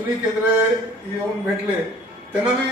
अश्विनी केंद्रे येऊन भेटले. त्यांना मी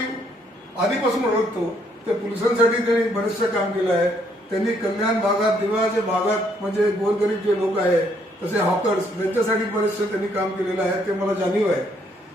आधीपासून ओळखतो ते पोलिसांसाठी त्यांनी बरेचसं काम केलं आहे. त्यांनी कल्याण भागात दिवाळाच्या भागात म्हणजे गोरगरीब जे लोक आहे तसे हॉकर्स त्यांच्यासाठी बरेचसे त्यांनी काम केलेलं आहे ते मला जाणीव आहे.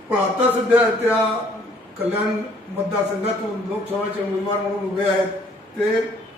पण आता सध्या त्या कल्याण मतदारसंघातून लोकसभाचे उमेदवार म्हणून उभे आहेत ते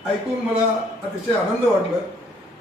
ऐकून मला अतिशय आनंद वाटला.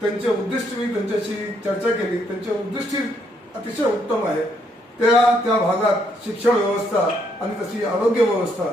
त्यांचे उद्दिष्ट मी त्यांच्याशी चर्चा केली. त्यांचे उद्दिष्ट अतिशय उत्तम आहे. त्या त्या भागात शिक्षण व्यवस्था आणि तशी आरोग्य व्यवस्था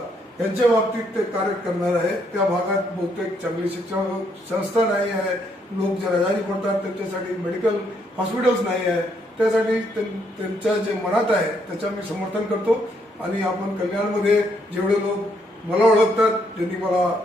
यांच्या बाबतीत ते कार्य करणार आहे. त्या भागात बहुतेक चांगली शिक्षण संस्था नाही आहे. लोक जे रजारी पडतात त्यांच्यासाठी मेडिकल हॉस्पिटल्स नाही आहे. त्यासाठी त्यां- त्यांच्या जे मनात आहे त्याचं मी समर्थन करतो. आणि आपण कल्याणमध्ये जेवढे लोक मला ओळखतात ज्यांनी मला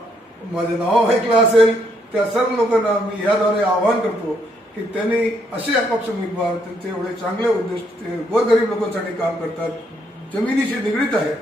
माझं नाव ऐकलं असेल त्या सर्व लोकांना मी याद्वारे आवाहन करतो की त्यांनी असे अपक्ष उमेदवार त्यांचे एवढे चांगले उद्देश ते गोरगरीब लोकांसाठी काम करतात. जमिनीशी निगडीत आहे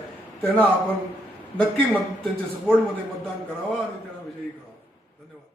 त्यांना आपण नक्की मत त्यांच्या सपोर्टमध्ये मतदान करावं आणि त्यांना विजयी करावा. धन्यवाद.